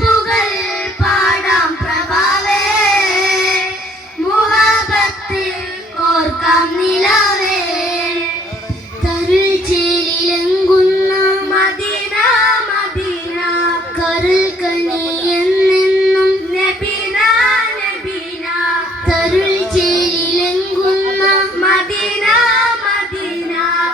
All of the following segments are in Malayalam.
പുകൾ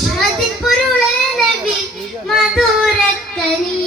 അഷ്ഹദിൻ പൊരുളേ നബി മധുരക്കനി.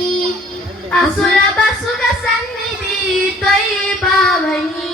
അസുലഭ സുഖ സന്നിധി ത്വയ്ബാവനി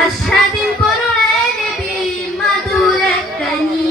അഷ്ഹദിൻ പൊരുളേ നബി മധുരക്കനി.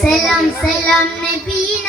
സലാം സലാം നബീന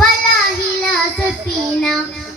ഫലാഹില സഫീന.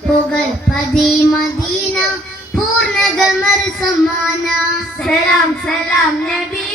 പുകൾ പതി മദീന പൂർണഗമർ സമാന. സലാം സലാം നബീന.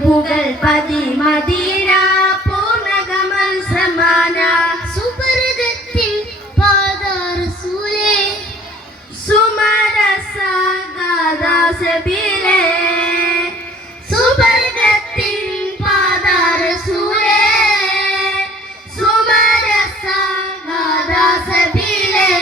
മുഗൾ പതി മദീന പൂർണഗമൽ സമാന സുപർഗത്തിൽ പാദാറസൂലേ സുമരസാഗാദാസബിലേ. സുബർഗത്തിൻ പാദാരസൂലേ സുമരസഗാദാസബിലേ.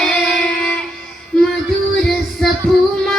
മധുരസ പൂമാരി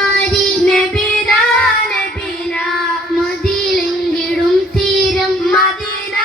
മദീന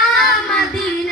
മദീന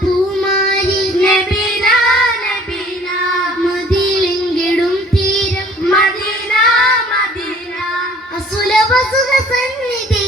പൂമാരി തീരം. മദീന മദീന സന്നിധി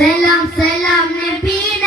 സലാം സലാം നബീന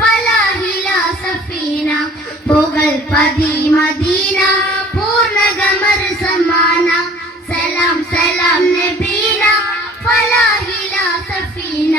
ഫലാഹില സഫീന. പുകൾ പതി മദീന പൂർണഗമർ സമാന. സലാം സലാം നബീന ഫലാഹില സഫീന.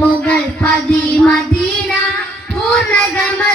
പുകൾ പതി മദീന പൂർണഗമർ സമാന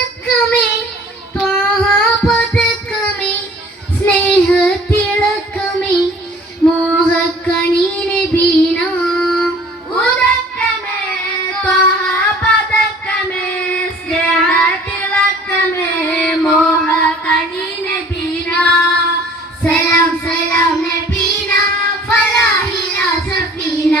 സഫീന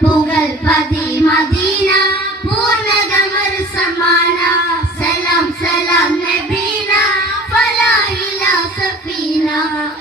പുകൾ പതി മദീന പൂർണഗമർ സമാന സലാം സലാം നബീന ഫലാഹില സഫീന.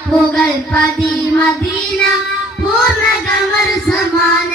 പുകൾ പതി മദീന പൂർണഗമർ സമാന